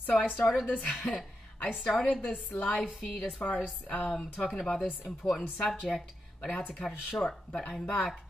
So I started this. I started this live feed as far as um, talking about this important subject, but I had to cut it short. But I'm back.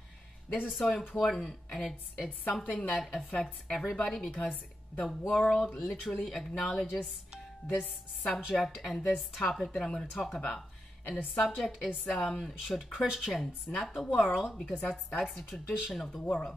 This is so important, and it's it's something that affects everybody because the world literally acknowledges this subject and this topic that I'm going to talk about. And the subject is um, should Christians, not the world, because that's that's the tradition of the world,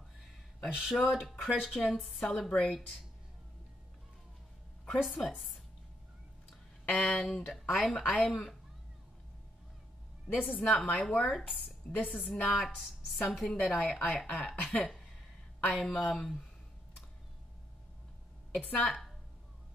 but should Christians celebrate Christmas? and i'm i'm this is not my words. This is not something that i i, I i'm um it's not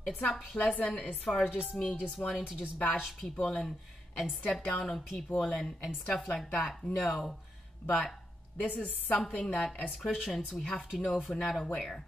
it's not pleasant as far as just me just wanting to just bash people and and step down on people and and stuff like that. No. But this is something that as christians we have to know if we're not aware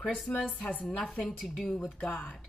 christmas has nothing to do with god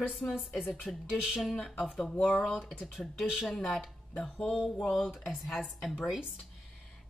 Christmas is a tradition of the world. It's a tradition that the whole world has, has embraced.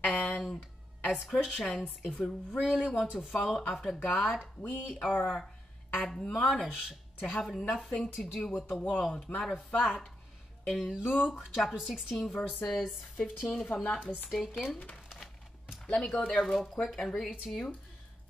And as Christians, if we really want to follow after God, we are admonished to have nothing to do with the world. Matter of fact, in Luke chapter 16, verses 15, if I'm not mistaken, let me go there real quick and read it to you.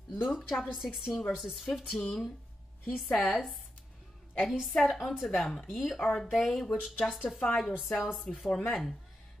Luke chapter 16, verses 15, he says, and he said unto them, Ye are they which justify yourselves before men,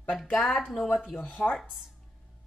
but God knoweth your hearts.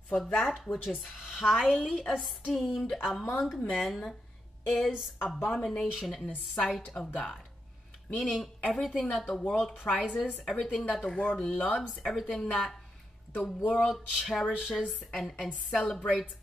For that which is highly esteemed among men is abomination in the sight of God. Meaning, everything that the world prizes, everything that the world loves, everything that the world cherishes and, and celebrates,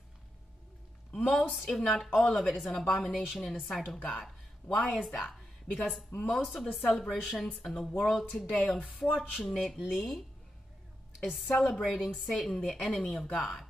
most, if not all of it, is an abomination in the sight of God. Why is that? because most of the celebrations in the world today, unfortunately, is celebrating Satan, the enemy of God.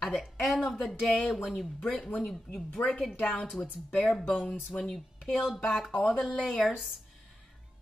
At the end of the day, when you break when you, you break it down to its bare bones, when you peel back all the layers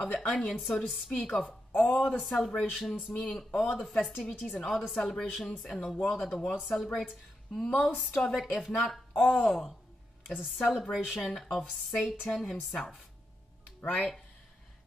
of the onion, so to speak, of all the celebrations, meaning all the festivities and all the celebrations in the world that the world celebrates, most of it, if not all, is a celebration of Satan himself, right?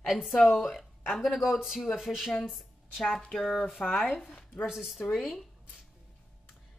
And so I'm going to go to Ephesians chapter 5, verses 3.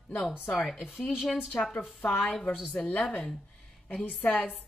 No, sorry, Ephesians chapter 5, verses 11. And he says,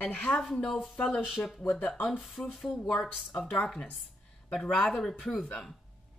And have no fellowship with the unfruitful works of darkness, but rather reprove them.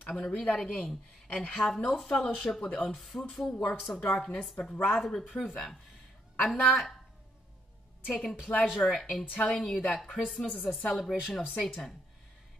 I'm going to read that again. And have no fellowship with the unfruitful works of darkness, but rather reprove them. I'm not taking pleasure in telling you that Christmas is a celebration of Satan.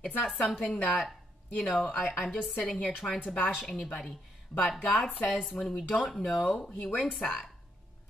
It's not something that, you know, I, I'm just sitting here trying to bash anybody. But God says when we don't know, He winks at.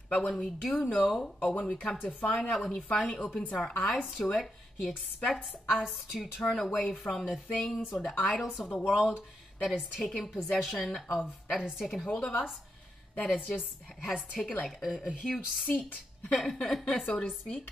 But when we do know, or when we come to find out, when He finally opens our eyes to it, He expects us to turn away from the things or the idols of the world that has taken possession of, that has taken hold of us, that has just, has taken like a, a huge seat so to speak,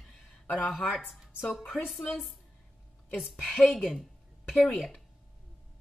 on our hearts. So Christmas is pagan, period.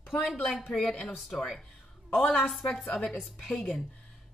Point blank, period, end of story. All aspects of it is pagan.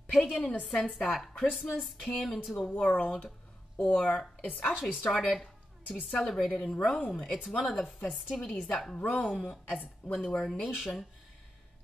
Pagan in the sense that Christmas came into the world, or it's actually started to be celebrated in Rome. It's one of the festivities that Rome, as when they were a nation,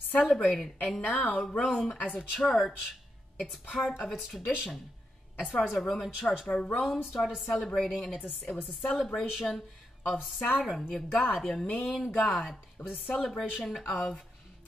celebrated. And now Rome, as a church, it's part of its tradition as far as a Roman church. But Rome started celebrating, and it's a, it was a celebration of Saturn, their god, their main god. It was a celebration of,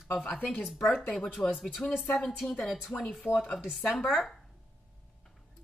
of I think his birthday, which was between the 17th and the 24th of December,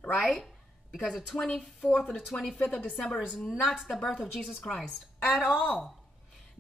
right? Because the 24th or the 25th of December is not the birth of Jesus Christ at all.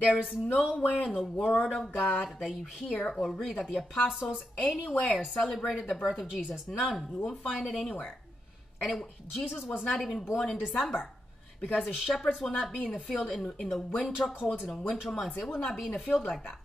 There is nowhere in the Word of God that you hear or read that the apostles anywhere celebrated the birth of Jesus. None. You won't find it anywhere. And it, Jesus was not even born in December because the shepherds will not be in the field in, in the winter colds and the winter months. They will not be in the field like that.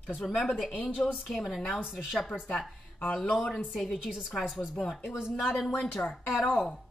Because remember, the angels came and announced to the shepherds that our Lord and Savior Jesus Christ was born. It was not in winter at all.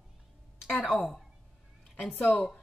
At all. And so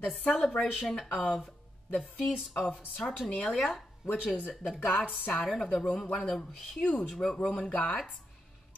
the celebration of the feast of Saturnalia, which is the god Saturn of the Roman, one of the huge Roman gods,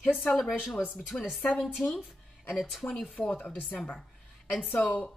his celebration was between the 17th and the 24th of December. And so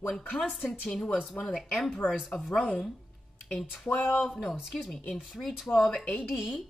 when Constantine, who was one of the emperors of Rome, in 12, no, excuse me, in 312 AD,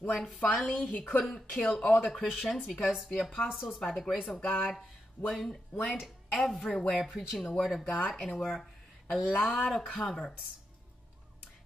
when finally he couldn't kill all the Christians because the apostles, by the grace of God, went, went everywhere preaching the word of God, and were a lot of converts.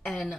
And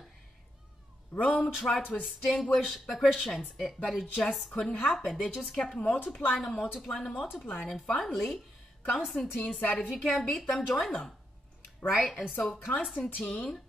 Rome tried to extinguish the Christians, eh, but it just couldn't happen. They just kept multiplying and multiplying and multiplying. And finally, Constantine said, if you can't beat them, join them. Right? And so Constantine,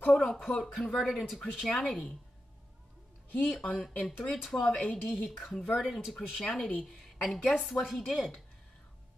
quote unquote, converted into Christianity. He, on in 312 AD, he converted into Christianity. And guess what he did?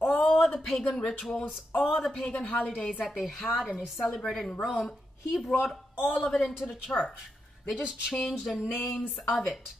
All the pagan rituals, all the pagan holidays that they had and they celebrated in Rome, he brought all of it into the church. They just changed the names of it,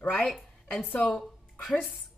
right? And so Chris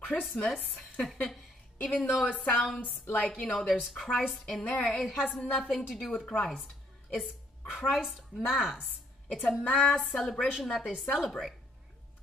Christmas, even though it sounds like, you know, there's Christ in there, it has nothing to do with Christ. It's Christ Mass. It's a mass celebration that they celebrate,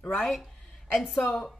right? And so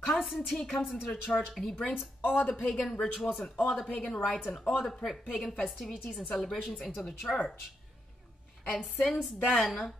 Constantine comes into the church and he brings all the pagan rituals and all the pagan rites and all the pagan festivities and celebrations into the church. And since then,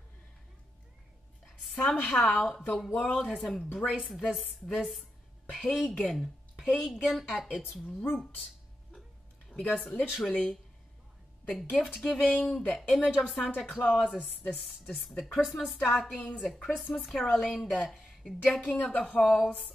somehow the world has embraced this, this pagan, pagan at its root. Because literally, the gift giving, the image of Santa Claus, this, this, this, the Christmas stockings, the Christmas caroling, the decking of the halls,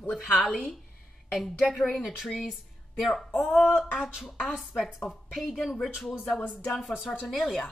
with holly and decorating the trees. They're all actual aspects of pagan rituals that was done for Saturnalia,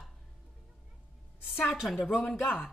Saturn, the Roman god.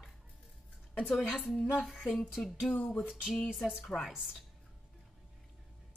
And so it has nothing to do with Jesus Christ.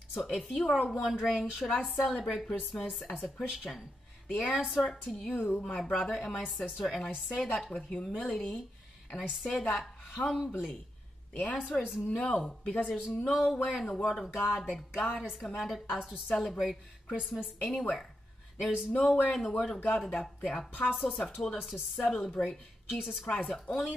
So if you are wondering, should I celebrate Christmas as a Christian? The answer to you, my brother and my sister, and I say that with humility and I say that humbly, the answer is no, because there's nowhere in the Word of God that God has commanded us to celebrate Christmas anywhere. There's nowhere in the Word of God that the apostles have told us to celebrate Jesus Christ. The only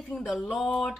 thing the Lord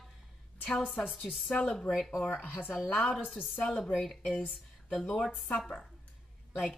tells us to celebrate or has allowed us to celebrate is the Lord's Supper. Like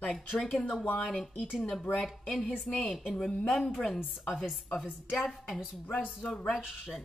like drinking the wine and eating the bread in his name in remembrance of his of his death and his resurrection.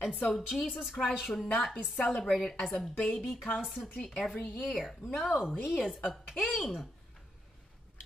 And so Jesus Christ should not be celebrated as a baby constantly every year. No, he is a king.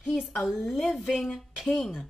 He's a living king.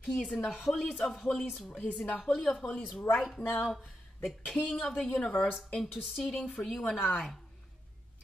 He is in the holies of holies. He's in the holy of holies right now, the king of the universe interceding for you and I,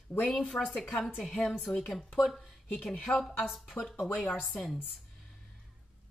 waiting for us to come to him so he can put he can help us put away our sins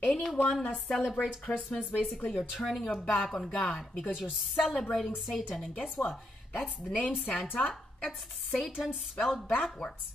anyone that celebrates Christmas, basically you're turning your back on God because you're celebrating Satan. And guess what? That's the name Santa. That's Satan spelled backwards.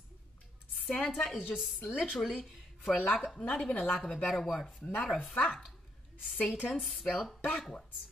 Santa is just literally, for a lack of, not even a lack of a better word, matter of fact, Satan spelled backwards.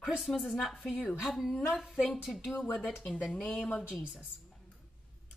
Christmas is not for you. Have nothing to do with it in the name of Jesus.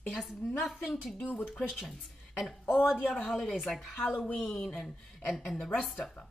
It has nothing to do with Christians and all the other holidays like Halloween and, and, and the rest of them.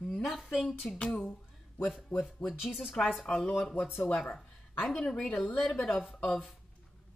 Nothing to do with, with, with Jesus Christ our Lord whatsoever. I'm going to read a little bit of, of,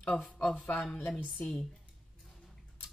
of, of um, let me see.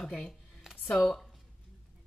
Okay, so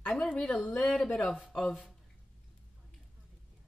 I'm going to read a little bit of, of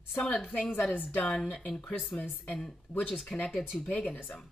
some of the things that is done in Christmas and which is connected to paganism.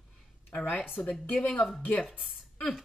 All right, so the giving of gifts. Mm.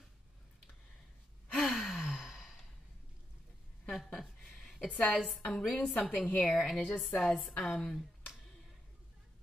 it says, I'm reading something here, and it just says, um,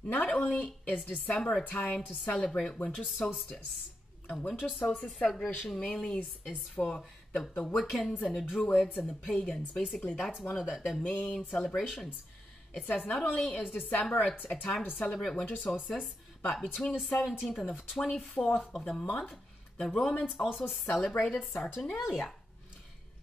not only is December a time to celebrate winter solstice, and winter solstice celebration mainly is, is for the, the Wiccans and the Druids and the pagans. Basically, that's one of the, the main celebrations. It says not only is December a, a time to celebrate winter solstice, but between the 17th and the 24th of the month, the Romans also celebrated Saturnalia.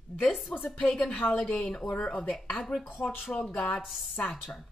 This was a pagan holiday in honor of the agricultural god Saturn.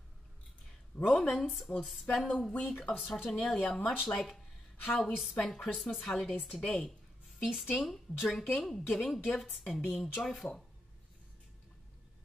Romans will spend the week of Saturnalia much like how we spend Christmas holidays today feasting, drinking, giving gifts, and being joyful.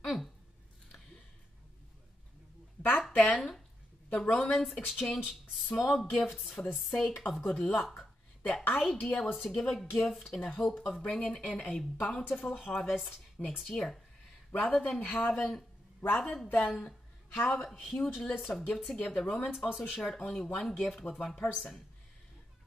Mm. Back then, the Romans exchanged small gifts for the sake of good luck The idea was to give a gift in the hope of bringing in a bountiful harvest next year. Rather than having rather than have huge lists of gifts to give, the Romans also shared only one gift with one person.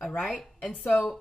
All right? And so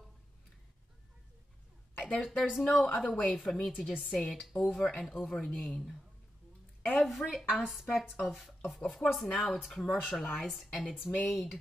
there's there's no other way for me to just say it over and over again every aspect of, of of course now it's commercialized and it's made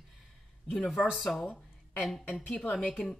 universal and and people are making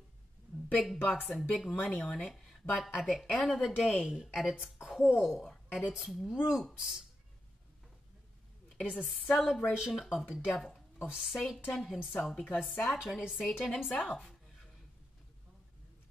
big bucks and big money on it but at the end of the day at its core at its roots it is a celebration of the devil of satan himself because saturn is satan himself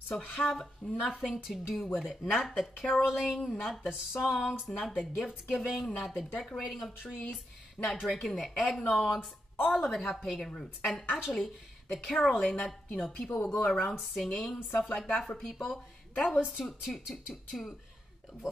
so have nothing to do with it. Not the caroling, not the songs, not the gift giving, not the decorating of trees, not drinking the eggnogs. All of it have pagan roots. And actually, the caroling that you know people will go around singing stuff like that for people. That was to to to to, to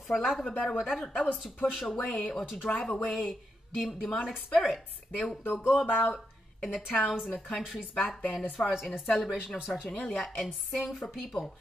for lack of a better word, that, that was to push away or to drive away de- demonic spirits. They they'll go about in the towns and the countries back then, as far as in a celebration of Saturnalia, and sing for people,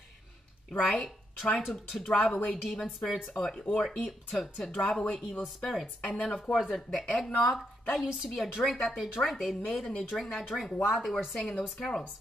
right? Trying to, to drive away demon spirits or or to, to drive away evil spirits. And then of course the, the eggnog, that used to be a drink that they drank. They made and they drank that drink while they were singing those carols.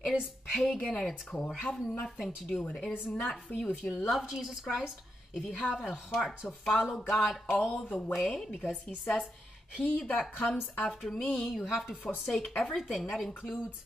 It is pagan at its core. Have nothing to do with it. It is not for you. If you love Jesus Christ, if you have a heart to follow God all the way, because he says he that comes after me, you have to forsake everything. That includes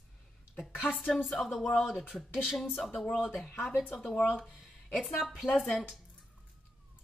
the customs of the world, the traditions of the world, the habits of the world. It's not pleasant.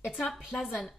It's not pleasant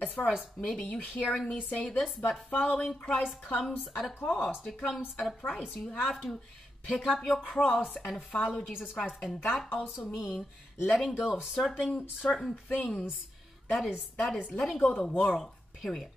as far as maybe you hearing me say this, but following Christ comes at a cost. It comes at a price. You have to pick up your cross and follow Jesus Christ. And that also means letting go of certain certain things that is that is letting go of the world, period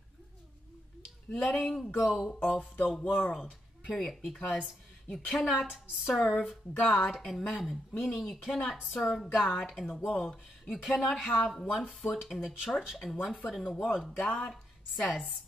letting go of the world, period. Because you cannot serve God and mammon, meaning you cannot serve God and the world. You cannot have one foot in the church and one foot in the world. God says,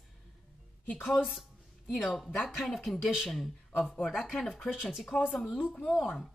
He calls, you know, that kind of condition of, or that kind of Christians, He calls them lukewarm.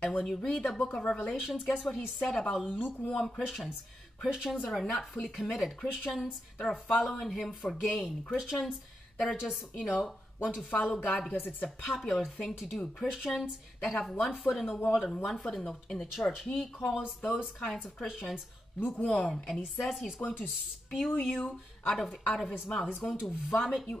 And when you read the book of Revelations, guess what He said about lukewarm Christians? Christians that are not fully committed, Christians that are following him for gain, Christians that are just, you know, want to follow God because it's a popular thing to do. Christians that have one foot in the world and one foot in the in the church. He calls those kinds of Christians lukewarm and he says he's going to spew you out of out of his mouth. He's going to vomit you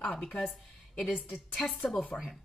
out because it is detestable for him.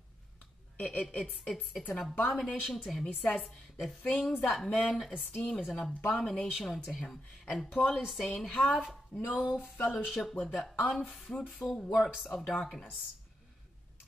It, it, it's it's it's an abomination to him. He says the things that men esteem is an abomination unto him. And Paul is saying, have no fellowship with the unfruitful works of darkness.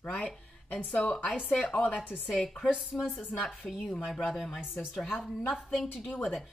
Right? And so I say all that to say Christmas is not for you, my brother and my sister. Have nothing to do with it.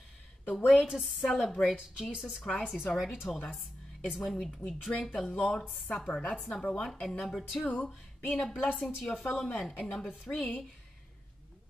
The way to celebrate Jesus Christ, he's already told us, is when we, we drink the Lord's Supper. That's number one. And number two, being a blessing to your fellow men. And number three,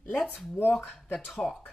let's walk the talk.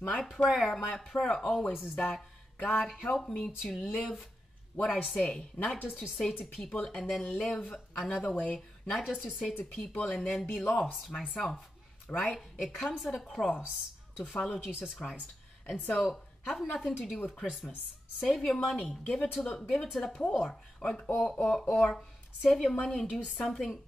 My prayer, my prayer always is that God help me to live what I say, not just to say to people and then live another way, not just to say to people and then be lost myself, right? It comes at a cross to follow Jesus Christ. And so have nothing to do with Christmas. Save your money, give it to the give it to the poor or or or, or save your money and do something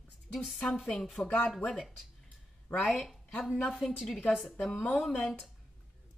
do something for God with it. Right? have nothing to do because the moment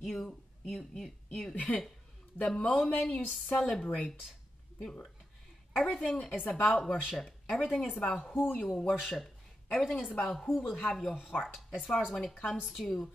you you you you the moment you celebrate everything is about worship. Everything is about who you will worship. Everything is about who will have your heart as far as when it comes to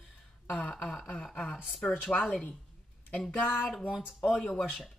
uh, uh, uh, uh spirituality. And god wants all your worship.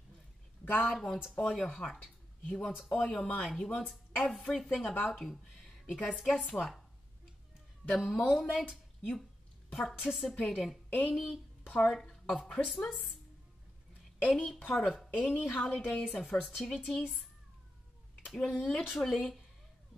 God wants all your heart. He wants all your mind. He wants everything about you. Because guess what? The moment you participate in any part of Christmas, any part of any holidays and festivities, you're literally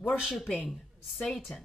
worshiping Satan,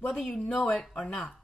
whether you know it or not.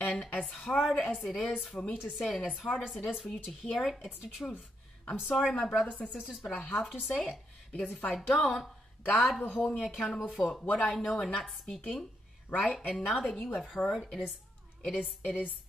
And as hard as it is for me to say it, and as hard as it is for you to hear it, it's the truth. I'm sorry, my brothers and sisters, but I have to say it. Because if I don't, God will hold me accountable for what I know and not speaking right? And now that you have heard, it is It is it is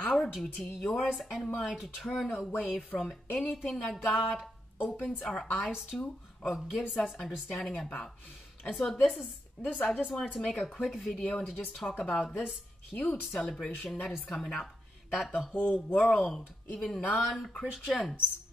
our duty, yours and mine, to turn away from anything that God opens our eyes to or gives us understanding about. And so this is this I just wanted to make a quick video and to just talk about this huge celebration that is coming up that the whole world, even non-Christians,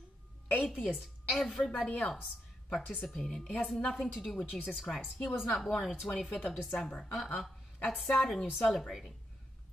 atheists, everybody else participate in. It has nothing to do with Jesus Christ. He was not born on the 25th of December. Uh-uh. That's Saturn you're celebrating.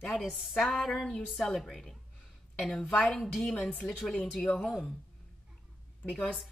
That is Saturn you're celebrating and inviting demons literally into your home. Because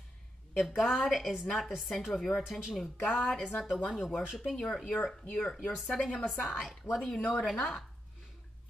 if God is not the center of your attention, if God is not the one you're worshiping, you're you're you're you're setting him aside, whether you know it or not.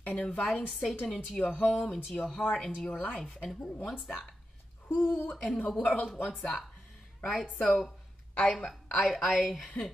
And inviting Satan into your home, into your heart, into your life. And who wants that? Who in the world wants that? Right? So I'm I I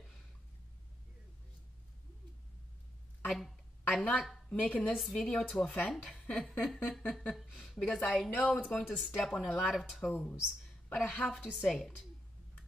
I I'm not making this video to offend because I know it's going to step on a lot of toes, but I have to say it.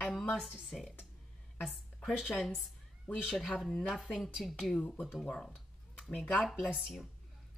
I must say it. As Christians, we should have nothing to do with the world. May God bless you.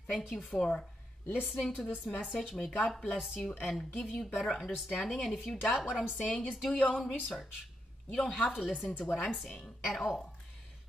Thank you for listening to this message. May God bless you and give you better understanding. And if you doubt what I'm saying, just do your own research. You don't have to listen to what I'm saying at all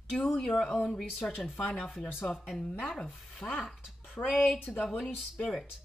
do your own research and find out for yourself. And matter of fact, pray to the Holy Spirit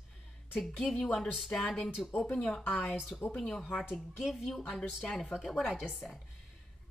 to give you understanding, to open your eyes, to open your heart, to give you understanding. Forget what I just said.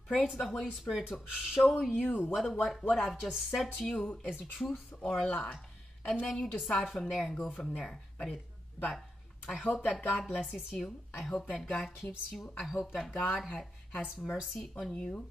Pray to the Holy Spirit to show you whether what, what I've just said to you is the truth or a lie. And then you decide from there and go from there. But it but I hope that God blesses you. I hope that God keeps you. I hope that God ha- has mercy on you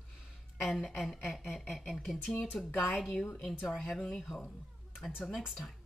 and, and, and, and, and continue to guide you into our heavenly home. Until next time.